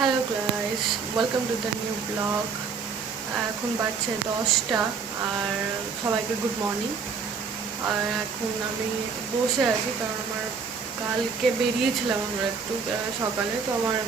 Hello guys welcome to the new blog এখন বাজছে দশটা আর সবাইকে গুড মর্নিং আর এখন আমি বসে আছি কারণ আমার কালকে বেরিয়েছিলাম আমরা একটু সকালে, তো আমার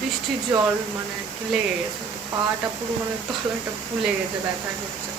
বৃষ্টির জল মানে আর কি লেগে গেছে। তো পাটা পুরো মানে তলাটা ফুলে গেছে, ব্যথা করছে।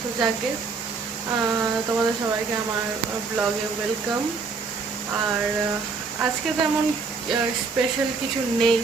তো যাকে তোমাদের সবাইকে আমার ব্লগে ওয়েলকাম আর আজকে তেমন স্পেশাল কিছু নেই।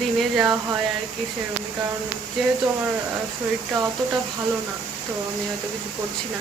দিনে যাওয়া হয় আর কি সেরকমই, কারণ যেহেতু আমার শরীরটা অতটা ভালো না, তো আমি হয়তো কিছু করছি না।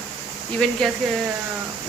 ইভেন কি আজকে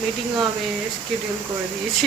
মিটিংও আমি স্কেডিউল করে দিয়েছি,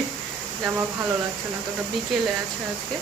যে আমার ভালো লাগছে না ওটা বিকেলে আছে আজকে।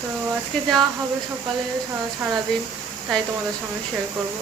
তো আজকে যাওয়া হবে সকালে সারাদিন, তাই তোমাদের সঙ্গে শেয়ার করব।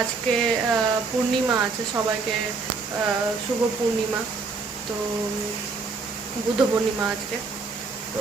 আজকে পূর্ণিমা আছে, সবাইকে শুভ পূর্ণিমা। তো বুদ্ধ পূর্ণিমা আজকে। তো,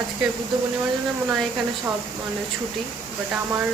আজকে বুদ্ধ পূর্ণিমার জন্য মনে হয় এখানে সব মানে ছুটি বাট আমার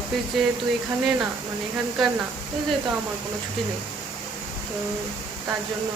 অফিস যেহেতু এখানে না মানে এখানকার না, তো যেহেতু আমার কোনো ছুটি নেই। তো, তার জন্য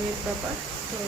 এই ব্যাপার। তো,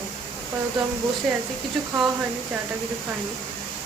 আপাতত আমি বসে আছি, কিছু খাওয়া হয়নি, চাটা কিছু খাইনি।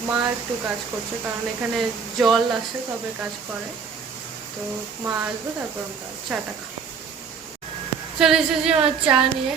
মা একটু কাজ করছে, কারণ এখানে জল আসে, তবে কাজ করে। তো, মা আসবে, তারপর আমরা চাটা খাই চলে এসেছি আমার চা নিয়ে।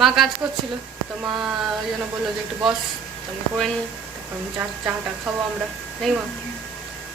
মা কাজ করছিল। তো মা ওই জন্য বলল যে একটু বস, তো আমি করে নিই, তারপর আমি চা চাটা খাব আমরা। নেই মা?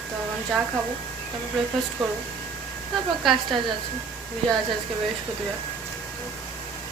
তো আমি চা খাব, তারপর ব্রেকফাস্ট করব। তারপর কাজ টাজ আছে। পুজো আছে আজকে বৃহস্পতিবার।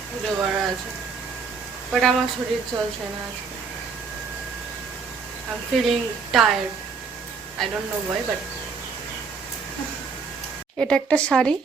পুজো করা আছে। বাট আমার শরীর চলছে না আজকে। I am feeling tired I don't know why but এটা একটা শাড়ি,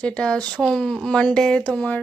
যেটা সোম মানডে তোমার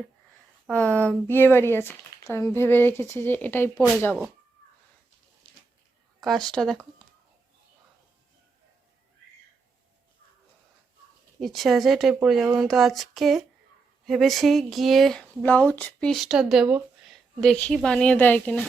বিয়ে বাড়ি আছে। তো আমি ভেবে রেখেছি যে এটাই পরে যাব। কাজটা দেখো। ইচ্ছে আছে এটাই পরে যাব। কিন্তু আজকে ভেবেছি গিয়ে ব্লাউজ পিসটা দেব। দেখি বানিয়ে দেয় কিনা।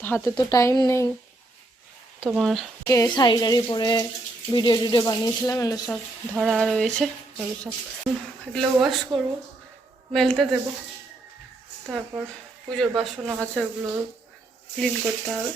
হাতে তো টাইম নেই। তোমার কে শাড়ি টাড়ি পরে ভিডিও টিডিও বানিয়েছিলাম, এগুলো সব ধরা রয়েছে। এগুলো সব এগুলো ওয়াশ করব, মেলতে দেবো। তারপর পুজোর বাসনও আছে, ওগুলো ক্লিন করতে হবে।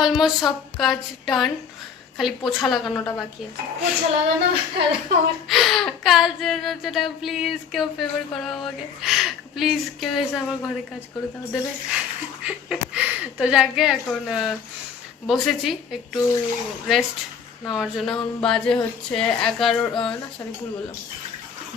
অলমোস্ট সব কাজ ডান খালি পোছা লাগানোটা বাকি আছে। পোছা লাগানো কাজ হচ্ছে না প্লিজ কেউ ফেভার করো আমাকে। প্লিজ কেউ এসে আমার ঘরে কাজ করে দাও, দেবে। তো যাকে এখন বসেছি, একটু রেস্ট নেওয়ার জন্য। এখন বাজে হচ্ছে এগারো না সরি ভুল বললাম।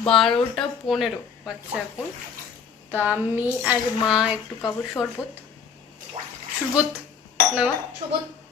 বারোটা পনেরো বাচ্চা এখন। তা আমি আর মা একটু কাপড় শরবত। সুরবত না মা?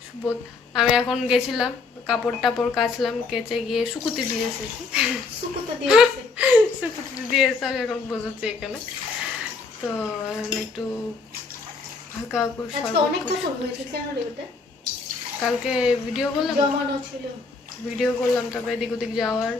সুবোধ আমি এখন গেছিলাম কাপড় টাপড় কাচলাম কেচে গিয়ে শুকুতি দিয়ে এসেছি। সুকুতে দিয়েছে শুকুতি আমি এখন বসেছি এখানে। তো একটু হালকা করে শরবত কালকে ভিডিও করলাম? ছিল। ভিডিও করলাম তারপরে এদিক ওদিক যাওয়ার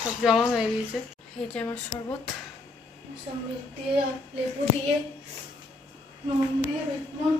সব জমা হয়ে গিয়েছে। এই যে আমার শরবত। সমৃদ্ধ দিয়ে আর লেবু দিয়ে নুন দিয়ে নুন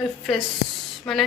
ওই ফ্রেশ মানে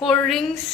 কোল্ড ড্রিঙ্কস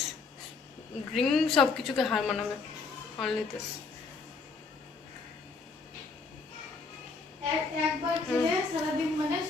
ড্রিঙ্ক সব কিছুকে হার মানাবে। অনলি দিস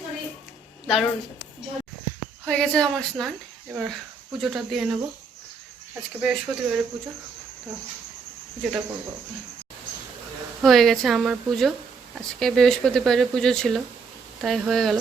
মানে দারুণ। হয়ে গেছে আমার স্নান। এবার পুজোটা দিয়ে নেব। আজকে বৃহস্পতিবারের পুজো তো পুজোটা করব। হয়ে গেছে আমার পুজো। আজকে বৃহস্পতিবারের পুজো ছিল, তাই হয়ে গেল।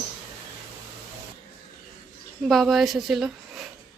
বাবা এসেছিল,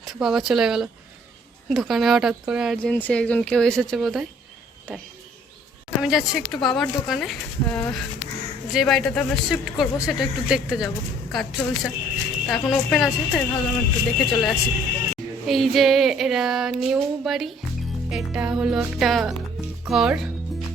তো বাবা চলে গেল। দোকানে হঠাৎ করে আর্জেন্সি একজন কেউ এসেছে বোধ তাই। আমি যাচ্ছি একটু বাবার দোকানে যে বাড়িটাতে আমরা শিফট করব সেটা একটু দেখতে যাব, কাজ চলছে। তা এখন ওপেন আছে, তাই ভাবলাম একটু দেখে চলে আসি। এই যে এরা নিউ বাড়ি, এটা হলো একটা ঘর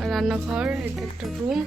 রান্নাঘর এটা একটা রুম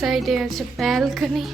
সাইডে আছে ব্যালকনি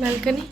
ব্যালকনি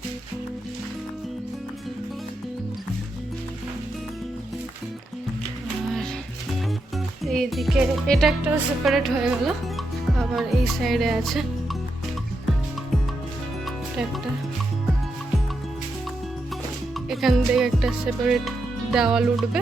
এইদিকে, এটা একটা সেপারেট হয়ে গেল। আবার এই সাইডে আছে। একটা। এখান থেকে একটা সেপারেট দেওয়াল উঠবে।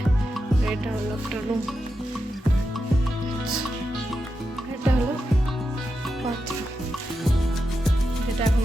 এটা হলো একটা রুম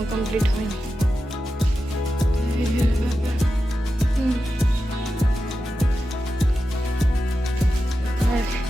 এখনও কমপ্লিট হয়নি।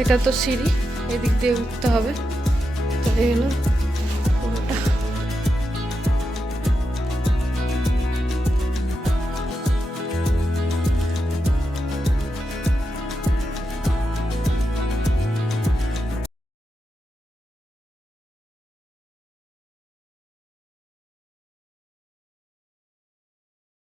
এটা তো সিঁড়ি এদিক দিয়ে উঠতে হবে। তো এই হলো।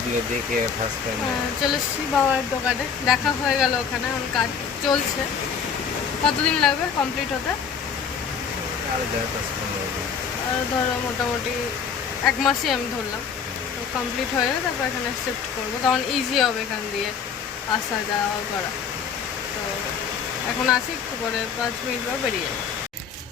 ভিডিও দেখে ফার্স্ট টাইম আহ, চলে এসেছি বাবার দোকানে। দেখা হয়ে গেল ওখানে এখন কাজ চলছে। কতদিন লাগবে কমপ্লিট হতে? আর ধরো মোটামুটি এক মাসই আমি ধরলাম। তো কমপ্লিট হয়ে গেলে তারপর এখানে শিফট করব। তখন ইজি হবে এখান দিয়ে আসা যাওয়া করা। তো এখন আসি একটু পরে পাঁচ মিনিট পর বেরিয়ে যাব।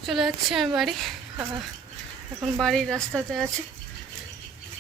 চলে যাচ্ছি আমি বাড়ি। এখন বাড়ির রাস্তাতে আছি।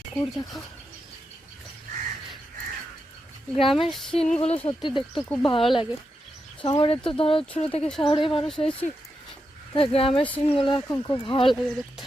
কুকুর দেখো। গ্রামের সিনগুলো সত্যি দেখতে খুব ভালো লাগে। শহরে তো ধরো ছোটো থেকে শহরে মানুষ হয়েছি, তাই গ্রামের সিনগুলো এখন খুব ভালো লাগে দেখতে।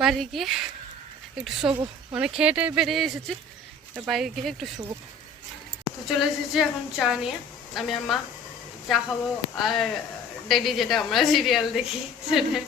বাড়ি গিয়ে একটু শোবো। মানে খেয়ে টেয়ে বেরিয়ে এসেছি বাইরে গিয়ে একটু শোবো। তো চলে এসেছি এখন চা নিয়ে। আমি আর মা চা খাব আর ডেলি যেটা আমরা সিরিয়াল দেখি সেটা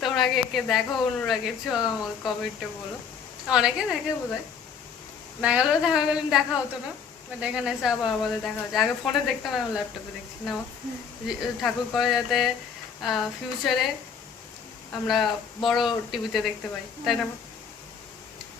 তোমরা আগে কে দেখো অনুরাগের ছ আমার কমেন্টে বলো। অনেকে দেখে বোধ হয় ব্যাঙ্গালোরে থাকাকালীন দেখা হতো না বাট এখানে এসে আবার আমাদের দেখা হচ্ছে। আগে ফোনে দেখতাম এখন ল্যাপটপে দেখছি। না ঠাকুর করে যাতে ফিউচারে আমরা বড় টিভিতে দেখতে পাই। তাই না?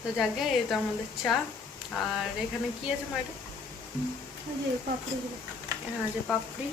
তো যাকে এই তো আমাদের চা। আর এখানে কি আছে মাইটা হ্যাঁ যে পাপড়ি।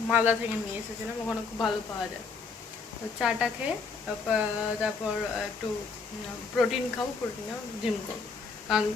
মালদা থেকে নিয়ে এসেছিলাম ওখানে খুব ভালো পাওয়া যায়। তো চাটা খেয়ে তারপর- একটু প্রোটিন খাব প্রোটিন জিম করব কারণ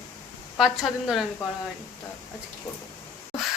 পাঁচ ছ দিন ধরে আমি করা হয়নি তা আজকে কী করব।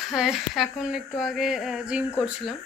হ্যাঁ, এখন একটু আগে জিম করছিলাম।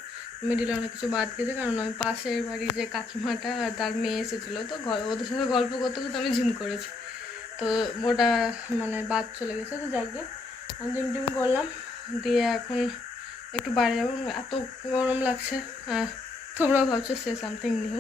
মিডিলে অনেক কিছু বাদ গেছে কারণ আমি পাশের বাড়ির যে কাকিমাটা আর তার মেয়ে এসেছিল তো ওদের সাথে গল্প করতে করতে আমি জিম করেছি। তো ওটা মানে বাদ চলে গেছে তো যাকে আমি জিম টিম করলাম দিয়ে এখন একটু বাইরে যাব এত গরম লাগছে তোমরাও ভাবছ সে সামথিং নিউ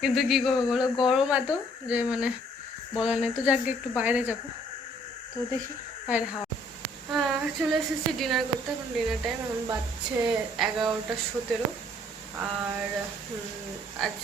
কিন্তু কী করব বলো গরম এত যে মানে বলার নেই। তো যাকে একটু বাইরে যাব। তো দেখি বাইরে হাওয়া। চলে এসেছি ডিনার করতে। এখন ডিনার টাইম এখন বাজছে এগারোটা সতেরো। আর আজ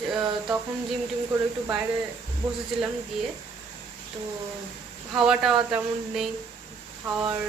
তখন জিম টিম করে একটু বাইরে বসেছিলাম গিয়ে। তো হাওয়া টাওয়া তেমন নেই। হাওয়ার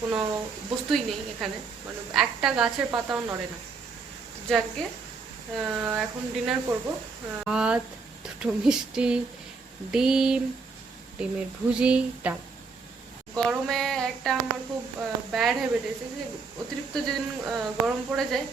কোনো বস্তুই নেই এখানে। মানে একটা গাছের পাতাও নড়ে না। যাকে এখন ডিনার করব। ভাত, দুটো মিষ্টি ডিম ডিমের ভুজি ডাল। গরমে একটা আমার খুব ব্যাড হ্যাবিট এসেছে যে অতিরিক্ত যেদিন গরম পড়ে যায়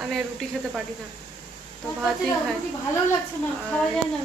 আমি আর রুটি খেতে পারি না। তো ভাতই খাই। ভালো লাগছে না খাওয়া যায় না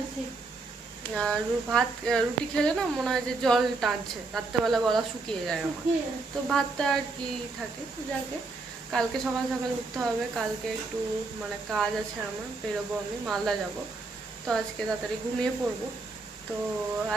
ভাত রুটি খেলে না মনে হয় যে জল টানছে রাত্রেবেলা গলা শুকিয়ে যায় আমার। তো ভাতটা আর কি থাকে তো যাকে। কালকে সকাল সকাল উঠতে হবে কালকে একটু মানে কাজ আছে আমার বেরোবো আমি মালদা যাব। তো আজকে তাড়াতাড়ি ঘুমিয়ে পড়ব। তো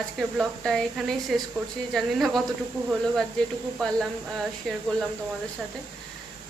আজকের ব্লগটা এখানেই শেষ করছি। জানি না কতটুকু হলো বা যেটুকু পারলাম শেয়ার করলাম তোমাদের সাথে।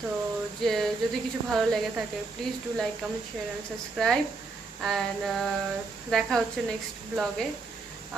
তো যে, যদি কিছু ভালো লেগে থাকে please do like comment share and subscribe and দেখা হচ্ছে নেক্সট ব্লগে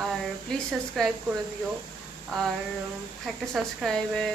আর প্লিজ সাবস্ক্রাইব করে দিও। আর একটা সাবস্ক্রাইবে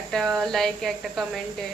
একটা লাইকে একটা কমেন্টে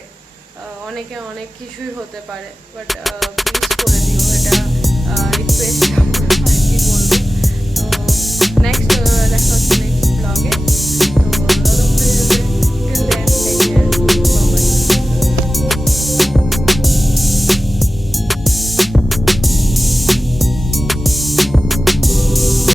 অনেকে অনেক কিছুই হতে পারে। বাট